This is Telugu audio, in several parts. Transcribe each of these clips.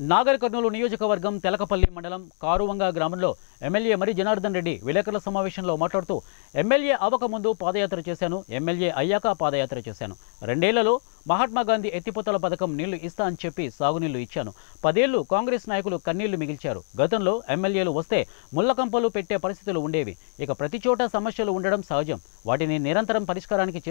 నాగర్ కర్నూలు నియోజకవర్గం తెలకపల్లి మండలం కారువంగ గ్రామంలో ఎమ్మెల్యే మరి జనార్దన్ రెడ్డి విలేకరుల సమావేశంలో మాట్లాడుతూ ఎమ్మెల్యే అవ్వకముందు పాదయాత్ర చేశాను ఎమ్మెల్యే అయ్యాక పాదయాత్ర చేశాను. రెండేళ్ళలో మహాత్మా గాంధీ ఎత్తిపోతల పథకం నీళ్ళు ఇస్తా అని చెప్పి సాగునీళ్ళు ఇచ్చాను. పదేళ్ళు కాంగ్రెస్ నాయకులు కన్నీళ్ళు మిగిల్చారు. గతంలో ఎమ్మెల్యేలు వస్తే ముళ్ళకంపలు పెట్టే పరిస్థితులు ఉండేవి. ఇక ప్రతి చోట సమస్యలు ఉండడం సహజం. వాటిని నిరంతరం పరిష్కారానికి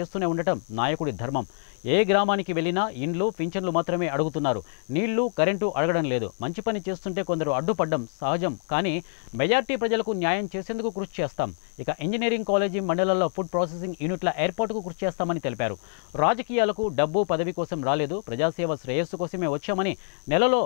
చేస్తూనే ఉండటం నాయకుడి ధర్మం. ఏ గ్రామానికి వెళ్ళినా ఇండ్లు పింఛన్లు మాత్రమే అడుగుతున్నారు. నీళ్ళు కరెంటు అడగడం లేదు. మంచి పని చేస్తుంటే కొందరు అడ్డుపడ్డం సహజం. కానీ మెజార్టీ ప్రజలకు న్యాయం చేసేందుకు కృషి చేస్తాం. ఇక ఇంజనీరింగ్ కాలేజీ మండలాల్లో ఫుడ్ ప్రాసెసింగ్ యూనిట్ల ఏర్పాటుకు కృషి చేస్తామని తెలిపారు. రాజకీయాలకు డబ్బు పదవి కోసం రాలేదు. ప్రజాసేవ శ్రేయస్సు కోసమే వచ్చామని నెలలో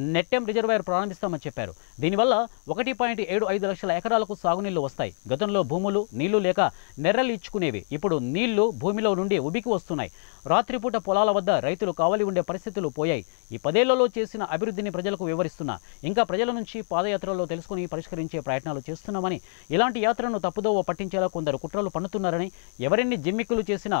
నెట్టెం రిజర్వాయర్ ప్రారంభిస్తామని చెప్పారు. దీనివల్ల ఒకటి పాయింట్ ఏడు ఐదు లక్షల ఎకరాలకు సాగునీళ్ళు వస్తాయి. గతంలో భూములు నీళ్ళు లేక నెర్రలు ఇచ్చుకునేవి. ఇప్పుడు నీళ్ళు భూమిలో నుండి ఉబికి వస్తున్నాయి. రాత్రిపూట పొలాల వద్ద రైతులు కావలి ఉండే పరిస్థితులు పోయాయి. ఈ పదేళ్ళలో చేసిన అభివృద్ధిని ప్రజలకు వివరిస్తున్నా. ఇంకా ప్రజల నుంచి పాదయాత్రలో తెలుసుకుని పరిష్కరించే ప్రయత్నాలు చేస్తున్నామని ఇలాంటి యాత్రను తప్పుదోవ పట్టించేలా కొందరు కుట్రలు పన్నుతున్నారని ఎవరెన్ని జిమ్మిక్కులు చేసినా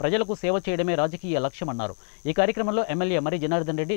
ప్రజలకు సేవ చేయడమే రాజకీయ లక్ష్యమన్నారు. ఈ కార్యక్రమంలో ఎమ్మెల్యే మరి Janardhan Reddy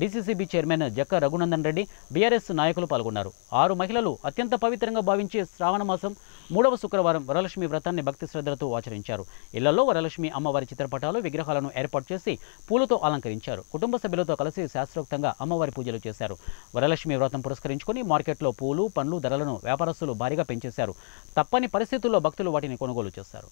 DCCB chairman Jakka Raghunandan Reddy BRS నాయకులు పాల్గొన్నారు. ఆరు మహిళలు అత్యంత పవిత్రంగా భావించే శ్రావణ మాసం మూడవ శుక్రవారం వరలక్ష్మి వ్రతాన్ని భక్తి శ్రద్ధలతో ఆచరించారు. ఇళ్ళలో వరలక్ష్మి అమ్మవారి చిత్రపటాలు విగ్రహాలను ఏర్పాటు చేసి పూలతో అలంకరించారు. కుటుంబ సభ్యులతో కలిసి శాస్త్రోక్తంగా అమ్మవారి పూజలు చేశారు. వరలక్ష్మి వ్రతం పురస్కరించుకొని మార్కెట్లో పూలు పండ్లు ధరలను వ్యాపారస్తులు భారీగా పెంచేశారు. తప్పని పరిస్థితుల్లో భక్తులు వాటిని కొనుగోలు చేశారు.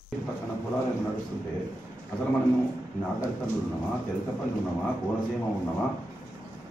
అసలు మనము నాగరికలు ఉన్నామా తెలకపల్లి ఉన్నామా కోనసీమ ఉన్నామా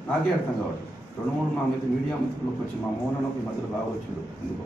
నాకే అర్థం కావట్లేదు. రెండు మూడు మా మీద మీడియా మిత్రులకు వచ్చి మా మౌనంలో ఈ మధ్యలో బాగా వచ్చిండు. ఎందుకో?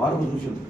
వారు చూసిండు.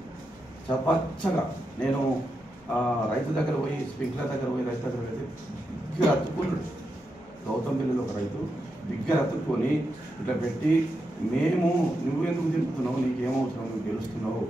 చపచ్చగా నేను రైతు దగ్గర పోయి స్ప్రింక్లర్ దగ్గర పోయి రైతు దగ్గర పోయి బిగ్గర అతుక్కున్నాడు గౌతమ్ పిల్లలు ఒక రైతు బిగ్గర అతుక్కొని ఇట్లా పెట్టి మేము నువ్వెందుకు తింపుతున్నావు నీకేమవుతున్నావు నువ్వు గెలుస్తున్నావు?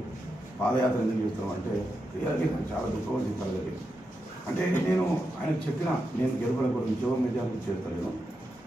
పాదయాత్ర ఎందుకు చేస్తున్నావు? అంటే రియల్గా నాకు చాలా దుఃఖం చెప్పాలి అంటే నేను ఆయనకు చెప్పిన నేను గెలుపుల గురించి మీడియా గురించి చేస్తాను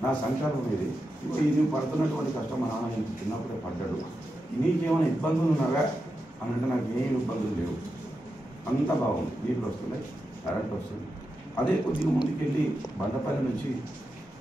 నా సంక్షేమం ఇది ఇప్పుడు ఇది పడుతున్నటువంటి కష్టం మా నాన్న ఇంత చిన్నప్పుడే పడ్డాడు. నీకేమైనా ఇబ్బందులు ఉన్నావా అని అంటే నాకు ఏం ఇబ్బందులు లేవు. అంతా బాగుంది నీళ్ళు వస్తున్నాయి కరెంట్ వస్తుంది. అదే కొద్దిగా ముందుకెళ్ళి బండపల్లి నుంచి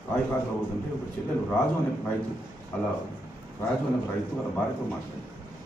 రాయకాట్లో అవుతుంటే ఒక చెల్లెలు రాజు అనే రైతు అలా రాజు అనే రైతు వాళ్ళ భార్యతో మాట్లాడి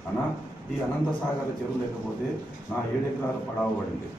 అన్నా ఈ అనంత సాగర్ చెరువు లేకపోతే నా ఏడెకరాలు ఎకరాల పడావ పడింది.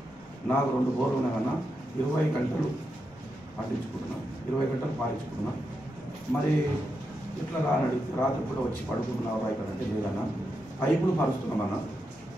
నాకు రెండు బోర్లు ఉన్నాయన్నా ఇరవై గంటలు పట్టించుకుంటున్నాం ఇరవై గంటలు పారించుకుంటున్నా మరి ఇట్లా రాని అడిగితే రాత్రి కూడా వచ్చి పడుకుంటున్నావు ఇక్కడ అంటే లేదన్నా. పైపులు పరుస్తున్నామన్నా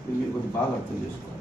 ఇది మీరు కొద్దిగా బాగా అర్థం చేసుకోవాలి.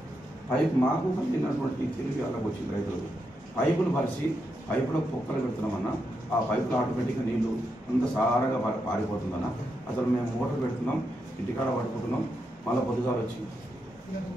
పైపు మాకు కలిగినటువంటి తెలివి అలాగ వచ్చింది రైతులకు పైపులు పరిచి పైపులో పొక్కలు పెడుతున్నామన్నా ఆ పైపులో ఆటోమేటిక్గా నీళ్ళు అంత సారాగా పారిపోతుందన్న అసలు మేము మోటార్ పెడుతున్నాం ఇంటికాడ పడుకుంటున్నాం మళ్ళీ పొద్దుగాలు వచ్చి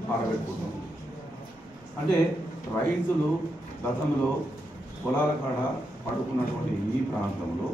పారబెట్టుకుంటున్నాం అంటే రైతులు గతంలో పొలాల కాడ పడుకున్నటువంటి ఈ ప్రాంతంలో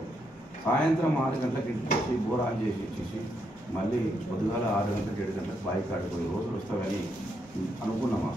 సాయంత్రం ఆరు గంటలకు ఇంటికి బోరాన్ బోర్ చేసి ఇచ్చేసి మళ్ళీ పొద్దుగాల ఆరు గంటలకు ఏడు గంటలకు బాయి కాడిపోయి రోజులు వస్తావని అనుకున్నామా?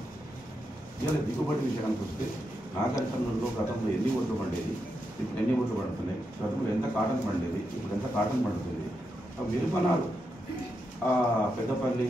ఇవాళ దిగుబడి విషయానికి వస్తే నాగరికర్ణంలో గతంలో ఎన్ని ఓట్లు పండేది ఇప్పుడు ఎన్ని ఓట్లు పడుతున్నాయి? గతంలో ఎంత కాటన్ పండేది ఇప్పుడు ఎంత కాటన్ పండుతుంది? ఆ ఆ పెద్దపల్లి